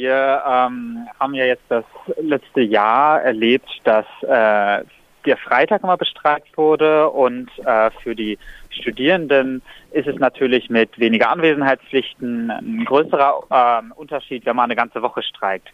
wir ähm, haben ja jetzt das letzte Jahr erlebt, dass äh, der Freitag immer bestreikt wurde und äh, für die Studierenden ist es natürlich mit weniger Anwesenheitspflichten ein größerer äh, Unterschied, wenn man eine ganze Woche streikt.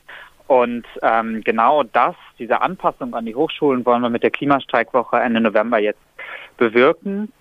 Und ähm, genau das, diese Anpassung an die Hochschulen wollen wir mit der Klimastreikwoche Ende November jetzt bewirken.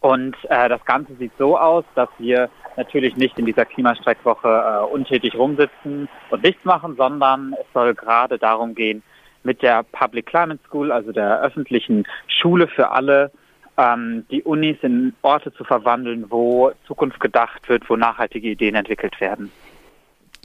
Und äh, das Ganze sieht so aus, dass wir natürlich nicht in dieser Klimastreikwoche äh, untätig rumsitzen und nichts machen, sondern es soll gerade darum gehen, mit der Public Climate School, also der öffentlichen Schule für alle, ähm, die Unis in Orte zu verwandeln, wo Zukunft gedacht wird, wo nachhaltige Ideen entwickelt werden.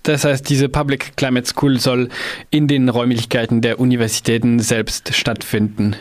Das heißt, diese Public Climate School soll in den Räumlichkeiten der Universitäten selbst stattfinden.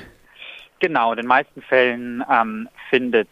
Genau, in den meisten Fällen ähm, findet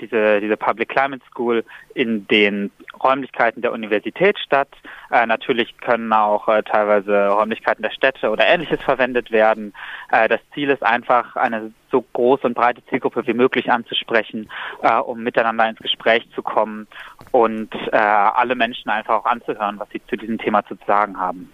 diese, diese Public Climate School in den Räumlichkeiten der Universität statt. Äh, natürlich können auch äh, teilweise Räumlichkeiten der Städte oder ähnliches verwendet werden. Äh, das Ziel ist einfach, eine so große und breite Zielgruppe wie möglich anzusprechen, äh, um miteinander ins Gespräch zu kommen und äh, alle Menschen einfach auch anzuhören, was sie zu diesem Thema zu sagen haben.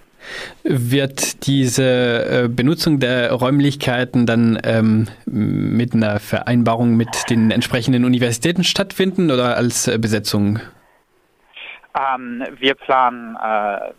Wird diese äh, Benutzung der Räumlichkeiten dann ähm, mit einer Vereinbarung mit den entsprechenden Universitäten stattfinden oder als äh, Besetzung? Ähm, wir planen äh,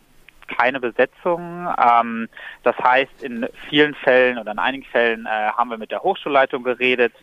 keine Besetzung. Ähm, das heißt, in vielen Fällen oder in einigen Fällen äh, haben wir mit der Hochschulleitung geredet,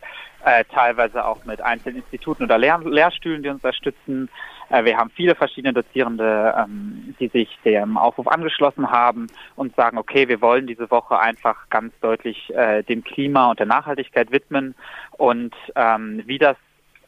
äh, teilweise auch mit einzelnen Instituten oder Lehr Lehrstühlen, die uns unterstützen. Äh, wir haben viele verschiedene Dozierende, ähm, die sich dem Aufruf angeschlossen haben und sagen, okay, wir wollen diese Woche einfach ganz deutlich äh, dem Klima und der Nachhaltigkeit widmen. Und ähm, wie das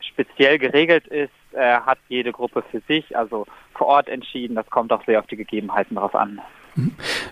speziell geregelt ist, äh, hat jede Gruppe für sich, also vor Ort entschieden. Das kommt auch sehr auf die Gegebenheiten drauf an.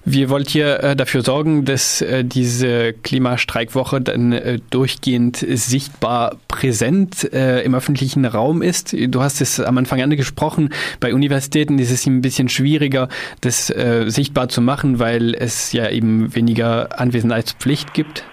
Wir wollt hier äh, dafür sorgen, dass äh, diese Klimastreikwoche dann äh, durchgehend sichtbar präsent im öffentlichen Raum ist. Du hast es am Anfang angesprochen, bei Universitäten ist es ein bisschen schwieriger, das sichtbar zu machen, weil es ja eben weniger Anwesenheitspflicht gibt.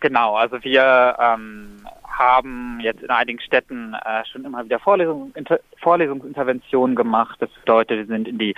genau, also wir ähm, haben jetzt in einigen Städten schon immer wieder Vorlesung, Inter, Vorlesungsinterventionen gemacht. Das bedeutet, wir sind in die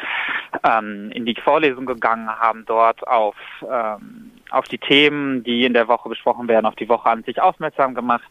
ähm, in die Vorlesung gegangen, haben dort auf ähm, auf die Themen, die in der Woche besprochen werden, auf die Woche an sich aufmerksam gemacht.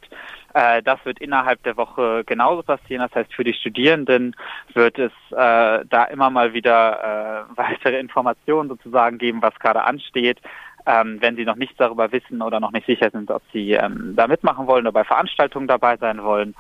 Äh, das wird innerhalb der Woche genauso passieren. Das heißt, für die Studierenden wird es äh, da immer mal wieder äh, weitere Informationen sozusagen geben, was gerade ansteht ähm, wenn sie noch nichts darüber wissen oder noch nicht sicher sind, ob sie ähm, da mitmachen wollen oder bei Veranstaltungen dabei sein wollen.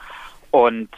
Und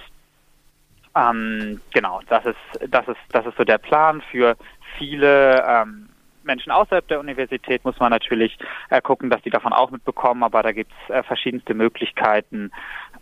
ähm, genau, das ist, das ist, das ist so der Plan für viele ähm, Menschen außerhalb der Universität muss man natürlich äh, gucken, dass die davon auch mitbekommen, aber da gibt es äh, verschiedenste Möglichkeiten,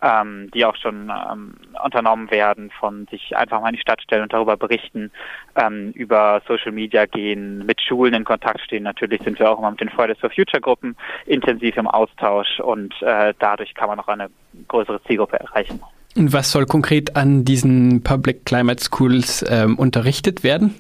ähm, die auch schon ähm, unternommen werden, von sich einfach mal in die Stadt stellen und darüber berichten, ähm, über Social Media gehen, mit Schulen in Kontakt stehen. Natürlich sind wir auch immer mit den Fridays for Future Gruppen intensiv im Austausch und äh, dadurch kann man auch eine größere Zielgruppe erreichen. Und was soll konkret an diesen Public Climate Schools ähm, unterrichtet werden?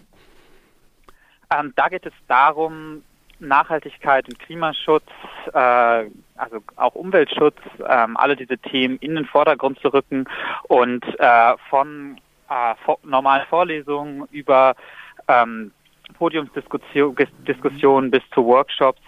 Ähm, da geht es darum, Nachhaltigkeit und Klimaschutz, äh, also auch Umweltschutz, ähm, alle diese Themen in den Vordergrund zu rücken und äh, von äh, vor, normalen Vorlesungen über ähm, Podiumsdiskussionen bis zu Workshops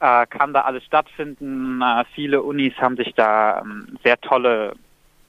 äh, kann da alles stattfinden. Äh, viele Unis haben sich da ähm, sehr tolle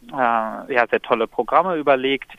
äh, ja, sehr tolle Programme überlegt.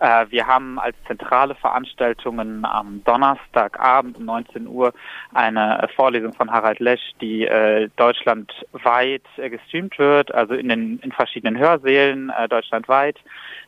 Äh, wir haben als zentrale Veranstaltungen am Donnerstagabend um 19 Uhr eine Vorlesung von Harald Lesch, die äh, deutschlandweit äh, gestreamt wird, also in den in verschiedenen Hörsälen äh, deutschlandweit.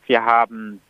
Wir haben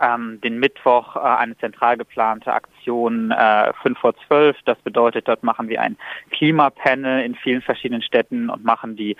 ähm, den Mittwoch äh, eine zentral geplante Aktion äh, 5 vor 12. Das bedeutet, dort machen wir ein Klimapanel in vielen verschiedenen Städten und machen die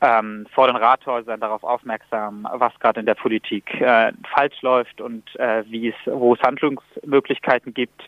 ähm, vor den Rathäusern darauf aufmerksam, was gerade in der Politik äh, falsch läuft und äh, wie es, wo es Handlungsmöglichkeiten gibt.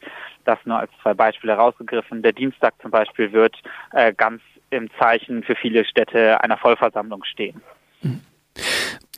Das nur als zwei Beispiele herausgegriffen. Der Dienstag zum Beispiel wird äh, ganz im Zeichen für viele Städte einer Vollversammlung stehen. Mhm.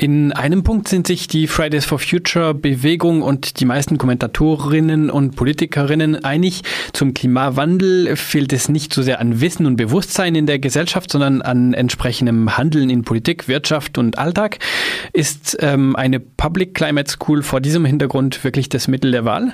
In einem Punkt sind sich die Fridays for Future Bewegung und die meisten Kommentatorinnen und Politikerinnen einig. Zum Klimawandel fehlt es nicht so sehr an Wissen und Bewusstsein in der Gesellschaft, sondern an entsprechendem Handeln in Politik, Wirtschaft und Alltag. Ist ähm, eine Public Climate School vor diesem Hintergrund wirklich das Mittel der Wahl?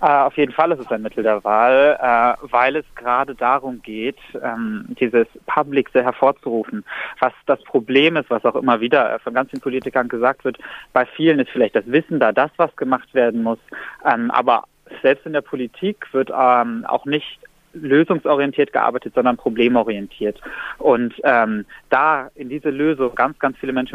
Äh, auf jeden Fall ist es ein Mittel der Wahl, äh, weil es gerade darum geht, ähm, dieses Public sehr hervorzurufen. Was das Problem ist, was auch immer wieder von ganz vielen Politikern gesagt wird, bei vielen ist vielleicht das Wissen da, das, was gemacht werden muss. Ähm, aber selbst in der Politik wird ähm, auch nicht lösungsorientiert gearbeitet, sondern problemorientiert. Und ähm, da in diese Lösung ganz, ganz viele Menschen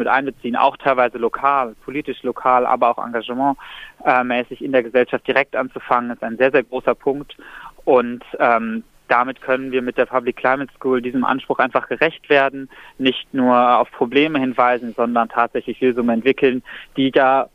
mit einbeziehen, auch teilweise lokal, politisch lokal, aber auch engagementmäßig in der Gesellschaft direkt anzufangen, ist ein sehr, sehr großer Punkt. Und ähm, damit können wir mit der Public Climate School diesem Anspruch einfach gerecht werden, nicht nur auf Probleme hinweisen, sondern tatsächlich Lösungen entwickeln, die da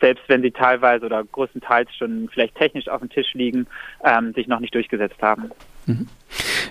selbst wenn sie teilweise oder größtenteils schon vielleicht technisch auf dem Tisch liegen, ähm, sich noch nicht durchgesetzt haben. Mhm.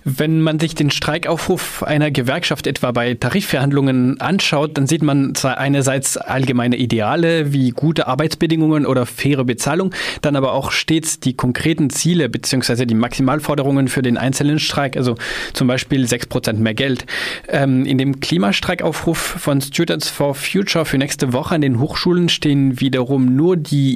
Wenn man sich den Streikaufruf einer Gewerkschaft etwa bei Tarifverhandlungen anschaut, dann sieht man einerseits allgemeine Ideale wie gute Arbeitsbedingungen oder faire Bezahlung, dann aber auch stets die konkreten Ziele bzw. die Maximalforderungen für den einzelnen Streik, also zum Beispiel sechs Prozent mehr Geld. Ähm, in dem Klimastreikaufruf von Students for Future für nächste Woche an den Hochschulen stehen wiederum nur die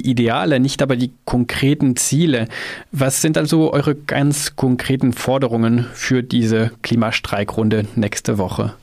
Ideale, nicht aber die konkreten Ziele. Was sind also eure ganz konkreten Forderungen für diese Klimastreikrunde nächste Woche?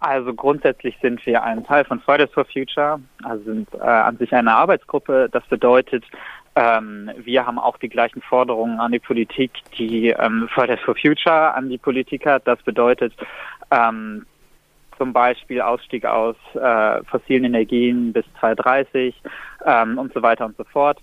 Also grundsätzlich sind wir ein Teil von Fridays for Future, also sind äh, an sich eine Arbeitsgruppe. Das bedeutet, ähm, wir haben auch die gleichen Forderungen an die Politik, die ähm, Fridays for Future an die Politik hat. Das bedeutet ähm, zum Beispiel Ausstieg aus äh, fossilen Energien bis 2030 ähm, und so weiter und so fort.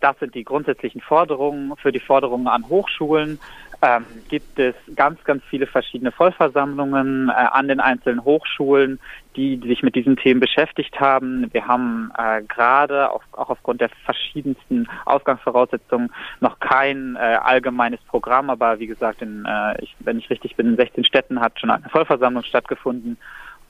Das sind die grundsätzlichen Forderungen. Für die Forderungen an Hochschulen ähm, gibt es ganz, ganz viele verschiedene Vollversammlungen äh, an den einzelnen Hochschulen, die, die sich mit diesen Themen beschäftigt haben. Wir haben äh, gerade auch, auch aufgrund der verschiedensten Ausgangsvoraussetzungen noch kein äh, allgemeines Programm, aber wie gesagt, in, äh, ich, wenn ich richtig bin, in 16 Städten hat schon eine Vollversammlung stattgefunden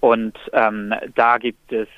und ähm, da gibt es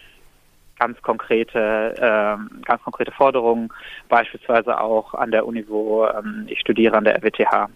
ganz konkrete, äh, ganz konkrete Forderungen, beispielsweise auch an der Uni, wo ähm, ich studiere, an der RWTH.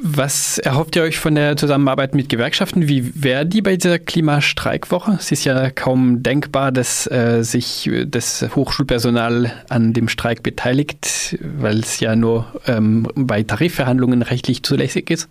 Was erhofft ihr euch von der Zusammenarbeit mit Gewerkschaften? Wie wäre die bei dieser Klimastreikwoche? Es ist ja kaum denkbar, dass äh, sich das Hochschulpersonal an dem Streik beteiligt, weil es ja nur ähm, bei Tarifverhandlungen rechtlich zulässig ist.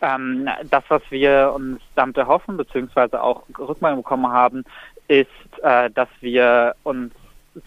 Ähm, das, was wir uns damit erhoffen, beziehungsweise auch Rückmeldung bekommen haben, ist, äh, dass wir uns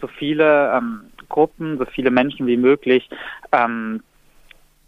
so viele ähm, Gruppen, so viele Menschen wie möglich ähm,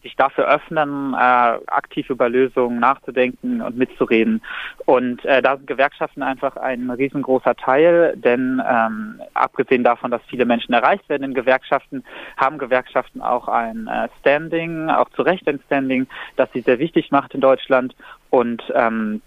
sich dafür öffnen, äh, aktiv über Lösungen nachzudenken und mitzureden. Und äh, da sind Gewerkschaften einfach ein riesengroßer Teil, denn ähm, abgesehen davon, dass viele Menschen erreicht werden in Gewerkschaften, haben Gewerkschaften auch ein äh, Standing, auch zu Recht ein Standing, das sie sehr wichtig macht in Deutschland. Und ähm,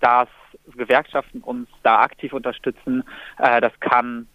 dass Gewerkschaften uns da aktiv unterstützen, äh, das kann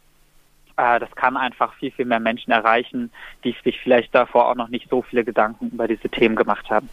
äh, das kann einfach viel, viel mehr Menschen erreichen, die sich vielleicht davor auch noch nicht so viele Gedanken über diese Themen gemacht haben.